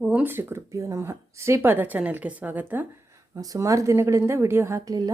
ಓಂ ಶ್ರೀ ಕೃಪ್ಯೋ ನಮಃ. ಶ್ರೀಪಾದ ಚಾನೆಲ್ಗೆ ಸ್ವಾಗತ. ಸುಮಾರು ದಿನಗಳಿಂದ ವಿಡಿಯೋ ಹಾಕಲಿಲ್ಲ.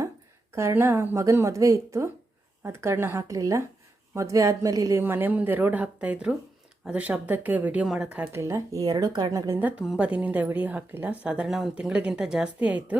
ಕಾರಣ, ಮಗನ ಮದುವೆ ಇತ್ತು. ಅದ ಕಾರಣ ಹಾಕಲಿಲ್ಲ. ಮದುವೆ ಆದಮೇಲೆ ಇಲ್ಲಿ ಮನೆ ಮುಂದೆ ರೋಡ್ ಹಾಕ್ತಾಯಿದ್ರು ಅದು ಶಬ್ದಕ್ಕೆ ವಿಡಿಯೋ ಮಾಡೋಕ್ಕೆ ಹಾಕಲಿಲ್ಲ. ಈ ಎರಡು ಕಾರಣಗಳಿಂದ ತುಂಬ ದಿನದಿಂದ ವಿಡಿಯೋ ಹಾಕಲಿಲ್ಲ. ಸಾಧಾರಣ ಒಂದು ತಿಂಗಳಿಗಿಂತ ಜಾಸ್ತಿ ಆಯಿತು.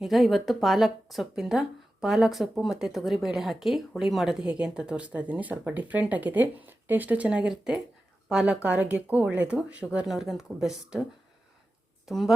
ಈಗ ಇವತ್ತು ಪಾಲಕ್ ಸೊಪ್ಪಿಂದ ಪಾಲಕ್ ಸೊಪ್ಪು ಮತ್ತು ತೊಗರಿಬೇಳೆ ಹಾಕಿ ಹುಳಿ ಮಾಡೋದು ಹೇಗೆ ಅಂತ ತೋರಿಸ್ತಾ ಇದ್ದೀನಿ. ಸ್ವಲ್ಪ ಡಿಫ್ರೆಂಟಾಗಿದೆ ಟೇಸ್ಟು ಚೆನ್ನಾಗಿರುತ್ತೆ. ಪಾಲಕ್ ಆರೋಗ್ಯಕ್ಕೂ ಒಳ್ಳೆಯದು ಶುಗರ್ನವ್ರಿಗಂತೂ ಬೆಸ್ಟ್. ತುಂಬ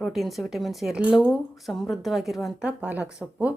ಪ್ರೋಟೀನ್ಸ್, ವಿಟಮಿನ್ಸ್ ಎಲ್ಲವೂ ಸಮೃದ್ಧವಾಗಿರುವಂಥ ಪಾಲಕ್ ಸೊಪ್ಪು.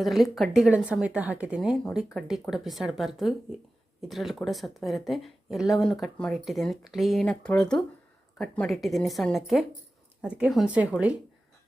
ಇದರಲ್ಲಿ ಕಡ್ಡಿಗಳನ್ನು ಸಮೇತ ಹಾಕಿದ್ದೀನಿ. ನೋಡಿ, ಕಡ್ಡಿ ಕೂಡ ಬಿಸಾಡಬಾರ್ದು. ಇದರಲ್ಲೂ ಕೂಡ ಸತ್ವ ಇರುತ್ತೆ. ಎಲ್ಲವನ್ನು ಕಟ್ ಮಾಡಿಟ್ಟಿದ್ದೀನಿ. ಕ್ಲೀನಾಗಿ ತೊಳೆದು ಕಟ್ ಮಾಡಿಟ್ಟಿದ್ದೀನಿ ಸಣ್ಣಕ್ಕೆ. ಅದಕ್ಕೆ ಹುಣಸೆ ಹುಳಿ.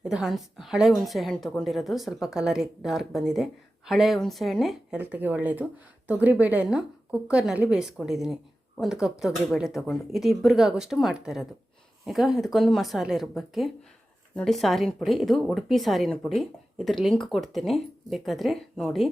ಇದು ಹನ್ಸ್ ಹಳೆ ಹುಣಸೆ ಹಣ್ಣು ತೊಗೊಂಡಿರೋದು. ಸ್ವಲ್ಪ ಕಲರಿಗೆ ಡಾರ್ಕ್ ಬಂದಿದೆ. ಹಳೆ ಹುಣಸೆ ಹಣ್ಣೆ ಹೆಲ್ತ್ಗೆ ಒಳ್ಳೆಯದು ತೊಗರಿಬೇಳೆಯನ್ನು ಕುಕ್ಕರ್ನಲ್ಲಿ ಬೇಯಿಸ್ಕೊಂಡಿದ್ದೀನಿ. ಒಂದು ಕಪ್ ತೊಗರಿಬೇಳೆ ತೊಗೊಂಡು. ಇದು ಇಬ್ಬರಿಗಾಗೋಷ್ಟು ಮಾಡ್ತಾ ಇರೋದು. ಈಗ ಅದಕ್ಕೊಂದು ಮಸಾಲೆ ರುಬ್ಬಕ್ಕೆ ನೋಡಿ ಸಾರಿನ ಪುಡಿ, ಇದು ಉಡುಪಿ ಸಾರಿನ ಪುಡಿ. ಇದ್ರ ಲಿಂಕ್ ಕೊಡ್ತೀನಿ, ಬೇಕಾದರೆ ನೋಡಿ.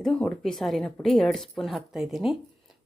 ಇದು ಉಡುಪಿ ಸಾರಿನ ಪುಡಿ, ಎರಡು ಸ್ಪೂನ್ ಹಾಕ್ತಾಯಿದ್ದೀನಿ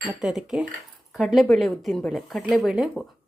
ಮತ್ತು ಅದಕ್ಕೆ ಕಡಲೆಬೇಳೆ ಉದ್ದಿನಬೇಳೆ ಕಡಲೆಬೇಳೆ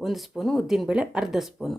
ಒಂದು ಸ್ಪೂನು ಉದ್ದಿನಬೇಳೆ ಅರ್ಧ ಸ್ಪೂನು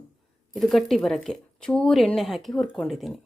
ಇದು ಗಟ್ಟಿ ಬರೋಕ್ಕೆ. ಚೂರು ಎಣ್ಣೆ ಹಾಕಿ ಹುರ್ಕೊಂಡಿದ್ದೀನಿ.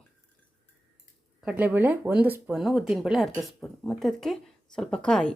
ಕಡಲೆಬೇಳೆ ಒಂದು ಸ್ಪೂನು ಉದ್ದಿನಬೇಳೆ ಅರ್ಧ ಸ್ಪೂನು ಮತ್ತು ಅದಕ್ಕೆ ಸ್ವಲ್ಪ ಕಾಯಿ,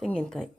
ತೆಂಗಿನಕಾಯಿ.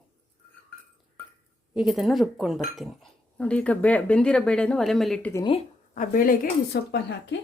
ಈಗ ಇದನ್ನು ರುಬ್ಕೊಂಡು ಬರ್ತೀನಿ. ನೋಡಿ, ಈಗ ಬೆ, ಬೆಂದಿರೋ ಬೇಳೆನೂ ಒಲೆ ಮೇಲೆ ಇಟ್ಟಿದ್ದೀನಿ. ಆ ಬೇಳೆಗೆ ಈ ಸೊಪ್ಪನ್ನು ಹಾಕಿ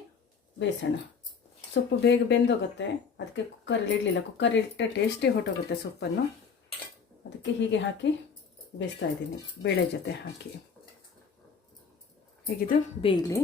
ಬೇಯಿಸೋಣ. ಸೊಪ್ಪು ಬೇಗ ಬೆಂದೋಗುತ್ತೆ. ಅದಕ್ಕೆ ಕುಕ್ಕರಲ್ಲಿ ಇಡಲಿಲ್ಲ. ಕುಕ್ಕರ್ ಇಟ್ಟರೆ ಟೇಸ್ಟೇ ಹೊಟ್ಟೋಗುತ್ತೆ ಸೊಪ್ಪನ್ನು. ಅದಕ್ಕೆ ಹೀಗೆ ಹಾಕಿ ಬೇಯಿಸ್ತಾ ಇದ್ದೀನಿ, ಬೇಳೆ ಜೊತೆ ಹಾಕಿ. ಈಗಿದು ಬೇಯಲಿ.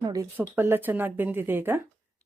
ನೋಡಿ, ಸೊಪ್ಪೆಲ್ಲ ಚೆನ್ನಾಗಿ ಬೆಂದಿದೆ ಈಗ.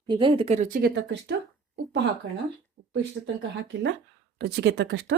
ಈಗ ಇದಕ್ಕೆ ರುಚಿಗೆ ತಕ್ಕಷ್ಟು ಉಪ್ಪು ಹಾಕೋಣ. ಉಪ್ಪು ಇಷ್ಟು ತನಕ ಹಾಕಿಲ್ಲ. ರುಚಿಗೆ ತಕ್ಕಷ್ಟು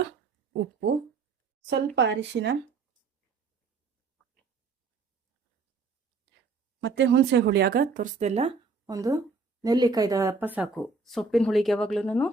ಉಪ್ಪು, ಸ್ವಲ್ಪ ಅರಿಶಿನ, ಮತ್ತು ಹುಣಸೆ ಹುಳಿ. ಆಗ ತೋರಿಸ್ದೆಲ್ಲ ಒಂದು ನೆಲ್ಲಿಕಾಯಿ ದಪ್ಪ ಸಾಕು. ಸೊಪ್ಪಿನ ಹುಳಿಗೆ ಯಾವಾಗ್ಲೂ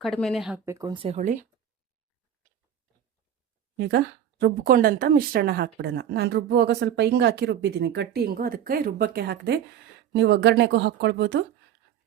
ಕಡಿಮೆನೇ ಹಾಕಬೇಕು ಹುಣಸೆ ಹುಳಿ. ಈಗ ರುಬ್ಕೊಂಡಂಥ ಮಿಶ್ರಣ ಹಾಕ್ಬಿಡೋಣ. ನಾನು ರುಬ್ಬುವಾಗ ಸ್ವಲ್ಪ ಹಿಂಗೆ ಹಾಕಿ ರುಬ್ಬಿದ್ದೀನಿ. ಗಟ್ಟಿ ಹಿಂಗು, ಅದಕ್ಕೆ ರುಬ್ಬಕ್ಕೆ ಹಾಕಿದೆ ನೀವು ಒಗ್ಗರಣೆಗೂ ಹಾಕ್ಕೊಳ್ಬೋದು,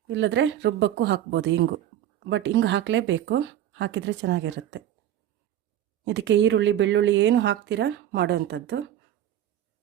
ಇಲ್ಲದ್ರೆ ರುಬ್ಬಕ್ಕೂ ಹಾಕ್ಬೋದು ಹಿಂಗು. ಬಟ್ ಹಿಂಗೆ ಹಾಕಲೇಬೇಕು. ಹಾಕಿದರೆ ಚೆನ್ನಾಗಿರುತ್ತೆ. ಇದಕ್ಕೆ ಈರುಳ್ಳಿ, ಬೆಳ್ಳುಳ್ಳಿ ಏನು ಹಾಕ್ತೀರಾ ಮಾಡೋವಂಥದ್ದು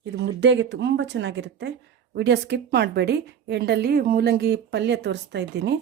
ಇದು ಮುದ್ದೆಗೆ ತುಂಬ ಚೆನ್ನಾಗಿರುತ್ತೆ. ವಿಡಿಯೋ ಸ್ಕಿಪ್ ಮಾಡಬೇಡಿ. ಎಂಡಲ್ಲಿ ಮೂಲಂಗಿ ಪಲ್ಯ ತೋರಿಸ್ತಾ ಇದ್ದೀನಿ.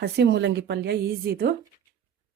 ಹಸಿ ಮೂಲಂಗಿ ಪಲ್ಯ ಈಸಿದು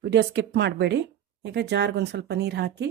ವಿಡಿಯೋ ಸ್ಕಿಪ್ ಮಾಡಬೇಡಿ. ಈಗ ಜಾರ್ಗೊಂದು ಸ್ವಲ್ಪ ನೀರು ಹಾಕಿ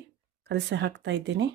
ಕಲಸೆ ಹಾಕ್ತಾ ಇದ್ದೀನಿ.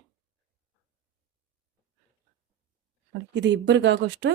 ಇದು ಇಬ್ಬರಿಗಾಗೋಷ್ಟು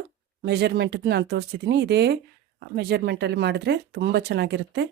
ಮೆಜರ್ಮೆಂಟ್ ನಾನು ತೋರಿಸಿದ್ದೀನಿ. ಇದೇ ಮೆಜರ್ಮೆಂಟಲ್ಲಿ ಮಾಡಿದ್ರೆ ತುಂಬ ಚೆನ್ನಾಗಿರುತ್ತೆ.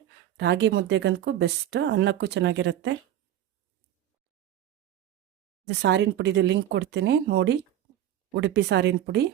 ರಾಗಿ ಮುದ್ದೆಗಂತೂ ಬೆಸ್ಟ್, ಅನ್ನಕ್ಕೂ ಚೆನ್ನಾಗಿರುತ್ತೆ. ಇದು ಸಾರಿನ ಪುಡಿದು ಲಿಂಕ್ ಕೊಡ್ತೀನಿ, ನೋಡಿ. ಉಡುಪಿ ಸಾರಿನ ಪುಡಿ.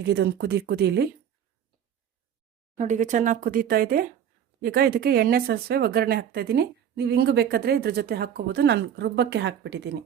ಈಗ ಇದೊಂದು ಕುದಿ ಕುದೀಲಿ. ನೋಡಿ, ಈಗ ಚೆನ್ನಾಗಿ ಕುದೀತಾ ಇದೆ. ಈಗ ಇದಕ್ಕೆ ಎಣ್ಣೆ ಸಾಸಿವೆ ಒಗ್ಗರಣೆ ಹಾಕ್ತಾಯಿದ್ದೀನಿ ನೀವು ಹಿಂಗು ಬೇಕಾದರೆ ಇದ್ರ ಜೊತೆ ಹಾಕ್ಕೋಬೋದು. ನಾನು ರುಬ್ಬಕ್ಕೆ ಹಾಕ್ಬಿಟ್ಟಿದ್ದೀನಿ.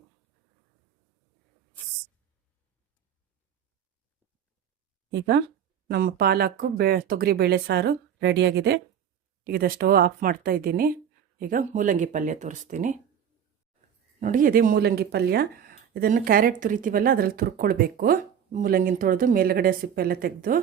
ಈಗ ನಮ್ಮ ಪಾಲಕ್ಕು ಬೇ, ತೊಗರಿ ಬೇಳೆ ಸಾರು ರೆಡಿಯಾಗಿದೆ ಈಗ ಸ್ಟವ್ ಆಫ್ ಮಾಡ್ತಾ ಇದ್ದೀನಿ. ಈಗ ಮೂಲಂಗಿ ಪಲ್ಯ ತೋರಿಸ್ತೀನಿ. ನೋಡಿ, ಇದೇ ಮೂಲಂಗಿ ಪಲ್ಯ. ಇದನ್ನು ಕ್ಯಾರೆಟ್ ತುರಿತೀವಲ್ಲ, ಅದರಲ್ಲಿ ತುರ್ಕೊಳ್ಬೇಕು. ಮೂಲಂಗಿನ ತೊಳೆದು ಮೇಲುಗಡೆ ಸಿಪ್ಪೆಲ್ಲ ತೆಗೆದು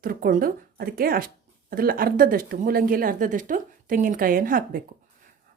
ತುರ್ಕೊಂಡು ಅದಕ್ಕೆ ಅಷ್ಟು, ಅದರಲ್ಲಿ ಅರ್ಧದಷ್ಟು, ಮೂಲಂಗಿಯಲ್ಲಿ ಅರ್ಧದಷ್ಟು ತೆಂಗಿನಕಾಯಿಯನ್ನು ಹಾಕಬೇಕು.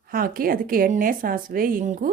ಹಾಕಿ ಅದಕ್ಕೆ ಎಣ್ಣೆ, ಸಾಸಿವೆ, ಇಂಗು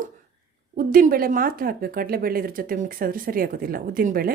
ಉದ್ದಿನಬೇಳೆ ಮಾತ್ರ ಹಾಕಬೇಕು. ಕಡಲೆಬೇಳೆ ಇದ್ರ ಜೊತೆ ಮಿಕ್ಸ್ ಆದರೆ ಸರಿಯಾಗೋದಿಲ್ಲ ಉದ್ದಿನಬೇಳೆ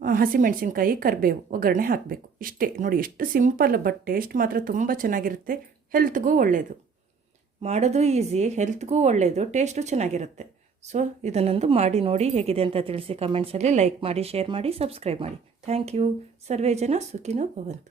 ಹಸಿಮೆಣಸಿನ್ಕಾಯಿ, ಕರಿಬೇವು ಒಗ್ಗರಣೆ ಹಾಕಬೇಕು. ಇಷ್ಟೇ. ನೋಡಿ, ಎಷ್ಟು ಸಿಂಪಲ್ ಬಟ್ ಟೇಸ್ಟ್ ಮಾತ್ರ ತುಂಬ ಚೆನ್ನಾಗಿರುತ್ತೆ. ಹೆಲ್ತ್ಗೂ ಒಳ್ಳೆಯದು ಮಾಡೋದು ಈಸಿ ಹೆಲ್ತ್ಗೂ ಒಳ್ಳೆಯದು ಟೇಸ್ಟು ಚೆನ್ನಾಗಿರುತ್ತೆ. ಸೊ ಇದನ್ನೊಂದು ಮಾಡಿ ನೋಡಿ ಹೇಗಿದೆ ಅಂತ ತಿಳಿಸಿ ಕಮೆಂಟ್ಸಲ್ಲಿ ಲೈಕ್ ಮಾಡಿ ಶೇರ್ ಮಾಡಿ ಸಬ್ಸ್ಕ್ರೈಬ್ ಮಾಡಿ. ಥ್ಯಾಂಕ್ ಯು ಸರ್ವೇ ಜನ ಸುಖಿನೋ ಭವಂತು.